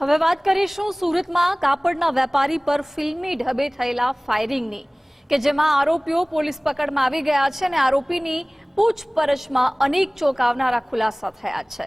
હવે વાત કરીશું સુરતમાં કાપડના વેપારી પર ફિલ્મી ઢબે થયેલા ફાયરિંગની કે જેમાં આરોપીઓ પોલીસ પકડમાં આવી ગયા છે અને આરોપીની પૂછપરછમાં અનેક ચોંકાવનારા ખુલાસા થયા છે.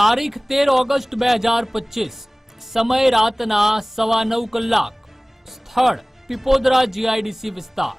તારીખ તેર ઓગસ્ટ બે હજાર પચીસ. સમય રાતના સવા નવ કલાક. સ્થળ પીપોદરા જીઆઈડીસી વિસ્તાર.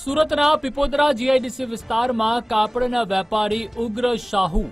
સુરતના પીપોદરા જીઆઈડીસી વિસ્તારમાં કાપડના વેપારી ઉગ્ર શાહુ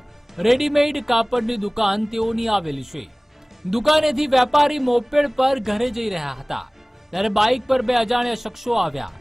રેડીમેડ કાપડની દુકાન તેઓની આવેલી છે. દુકાનેથી વેપારી મોપેડ પર ઘરે જઈ રહ્યા હતા. ત્યારે બાઇક પર બે અજાણ્યા શખ્સો આવ્યા.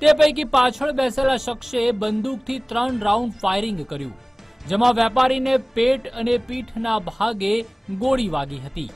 તે પૈકી પાછળ બેસેલા શખ્સે બંદૂકથી ત્રણ રાઉન્ડ ફાયરિંગ કર્યું. જેમાં વેપારીને પેટ અને પીઠના ભાગે ગોળી વાગી હતી.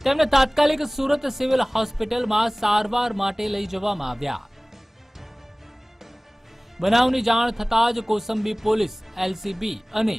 તેમને તાત્કાલિક સુરત સિવિલ હોસ્પિટલમાં સારવાર માટે લઈ જવામાં આવ્યા. બનાવની જાણ થતાં જ કોસંબી પોલીસ, એલસીબી અને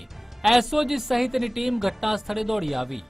એસઓજી સહિતની ટીમ ઘટના સ્થળે દોડી આવી.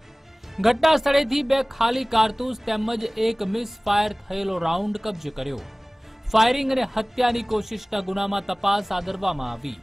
ઘટના સ્થળેથી બે ખાલી કારતૂસ તેમજ એક મિસ ફાયર થયેલો રાઉન્ડ કબજે કર્યો. ફાયરિંગ અને હત્યાની કોશિશના ગુનામાં તપાસ આદરવામાં આવી.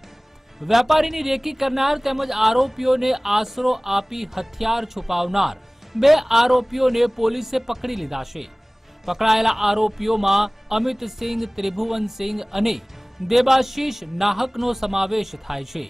વેપારીની રેકી કરનાર તેમજ આરોપીઓને આશરો આપી હથિયાર છુપાવનાર બે આરોપીઓને પોલીસે પકડી લીધા છે. પકડાયેલા આરોપીઓમાં અમિતસિંહ ત્રિભુવનસિંહ અને દેબાશીષ નાહકનો સમાવેશ થાય છે.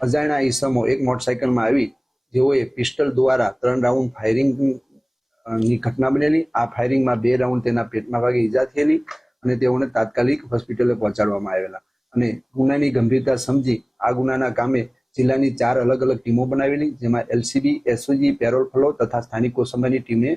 અજાણ્યા ઈસમો એક મોટરસાયકલમાં આવી, જેઓએ પિસ્ટલ દ્વારા ત્રણ રાઉન્ડ ફાયરિંગની ઘટના બનેલી. આ ફાયરિંગમાં બે રાઉન્ડ તેના પેટમાં ભાગે ઈજા થયેલી અને તેઓને તાત્કાલિક હોસ્પિટલે પહોંચાડવામાં આવેલા. અને ગુનાની ગંભીરતા સમજી આ ગુનાના કામે જિલ્લાની ચાર અલગ અલગ ટીમો બનાવેલી, જેમાં એલસીબી એસઓજી પેરોલ ફ્લો તથા સ્થાનિક કોસંબાની ટીમે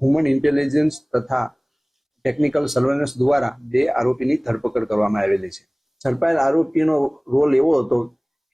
હ્યુમન ઇન્ટેલિજન્સ તથા ટેકનિકલ સર્વેલન્સ દ્વારા બે આરોપીની ધરપકડ કરવામાં આવેલી છે. ઝડપાયેલ આરોપીનો રોલ એવો હતો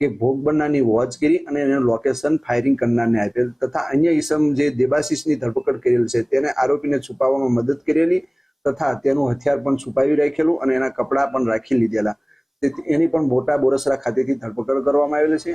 કે ભોગ બનનારની વોચ કરી અને એનું લોકેશન ફાયરિંગ કરનારને આપેલ તથા અન્ય ઈસમ જે દેબાશીષની ધરપકડ કરેલ છે તેને આરોપીને છુપાવવામાં મદદ કરેલી તથા તેનું હથિયાર પણ છુપાવી રાખેલું અને એના કપડાં પણ રાખી લીધેલા. એની પણ મોટા બોરસરા ખાતેથી ધરપકડ કરવામાં આવેલ છે.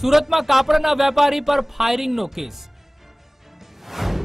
સુરતમાં કાપડના વેપારી પર ફાયરિંગનો કેસ.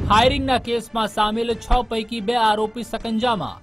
ફાયરિંગના કેસમાં સામેલ છ પૈકી બે આરોપી સકંજામાં.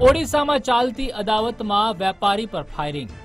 ઓડિશામાં ચાલતી અદાવતમાં વેપારી પર ફાયરિંગ.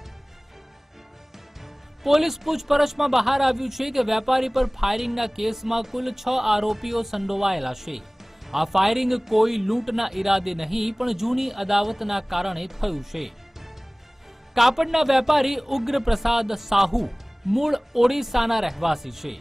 પોલીસ પૂછપરછમાં બહાર આવ્યું છે કે વેપારી પર ફાયરિંગના કેસમાં કુલ છ આરોપીઓ સંડોવાયેલા છે. આ ફાયરિંગ કોઈ લૂંટના ઈરાદે નહીં, પણ જૂની અદાવતના કારણે થયું છે. કાપડના વેપારી ઉગ્રપ્રસાદ સાહુ મૂળ ઓડિશાના રહેવાસી છે.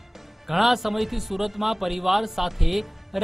ઘણા સમયથી સુરતમાં પરિવાર સાથે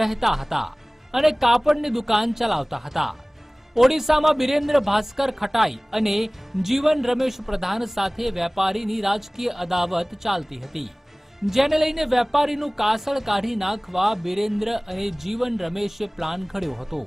રહેતા હતા અને કાપડની દુકાન ચલાવતા હતા. ઓડિશામાં બિરેન્દ્ર ભાસ્કર ખટાઈ અને જીવન રમેશ પ્રધાન સાથે વેપારીની રાજકીય અદાવત ચાલતી હતી. જેને લઈને વેપારીનું કાસળ કાઢી નાખવા બિરેન્દ્ર અને જીવન રમેશે પ્લાન ઘડ્યો હતો.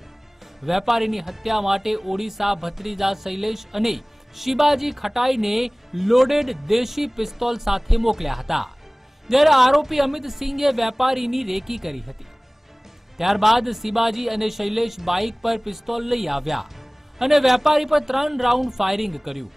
વેપારીની હત્યા માટે ઓડિશા ભત્રીજા શૈલેષ અને શિવાજી ખટાઈને લોડેડ દેશી પિસ્તોલ સાથે મોકલ્યા હતા. જ્યારે આરોપી અમિત સિંઘે વેપારીની રેકી કરી હતી. ત્યારબાદ શિવાજી અને શૈલેષ બાઇક પર પિસ્તોલ લઈ આવ્યા અને વેપારી પર ત્રણ રાઉન્ડ ફાયરિંગ કર્યું.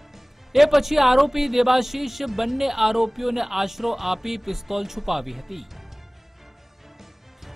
એ પછી આરોપી દેવાશીષ બંને આરોપીઓને આશરો આપી પિસ્તોલ છુપાવી હતી.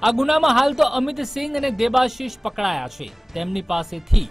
આ ગુનામાં હાલ તો અમિત સિંહ અને દેવાશીષ પકડાયા છે. તેમની પાસેથી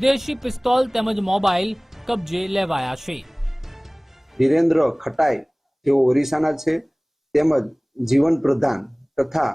દેશી પિસ્તોલ તેમજ મોબાઈલ કબજે લેવાયા છે. વિરેન્દ્ર ખટાઈ, તેઓ ઓરિસ્સાના છે, તેમજ જીવન પ્રધાન તથા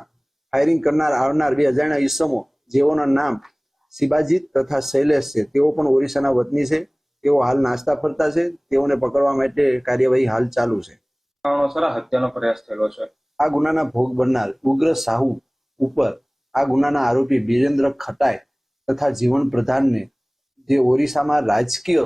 ફાયરિંગ કરનાર આવનાર બે અજાણ્યા ઈસમો, જેઓના નામ શિવાજી તથા શૈલેષ છે, તેઓ પણ ઓરિસ્સાના વતની છે. તેઓ હાલ નાસ્તા ફરતા છે તેઓને પકડવા માટે કાર્યવાહી હાલ ચાલુ છે. કારણોસર હત્યાનો પ્રયાસ થયેલો છે. આ ગુનાના ભોગ બનનાર ઉગ્ર સાહુ ઉપર આ ગુનાના આરોપી બિરેન્દ્ર ખટાઈ તથા જીવન પ્રધાનને જે ઓરિસ્સામાં રાજકીય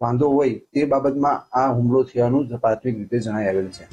વાંધો હોય તે બાબતમાં આ હુમલો થયાનું પ્રાથમિક રીતે જણાઈ આવેલ છે.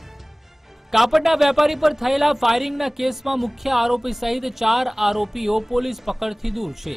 કાપડના વેપારી પર થયેલા ફાયરિંગના કેસમાં મુખ્ય આરોપી સહિત ચાર આરોપીઓ પોલીસ પકડથી દૂર છે.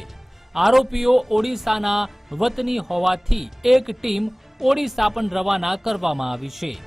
આરોપીઓ ઓડિશાના વતની હોવાથી એક ટીમ ઓડિશા પણ રવાના કરવામાં આવી છે.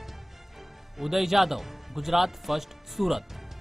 ઉદય જાદવ, ગુજરાત ફર્સ્ટ સુરત.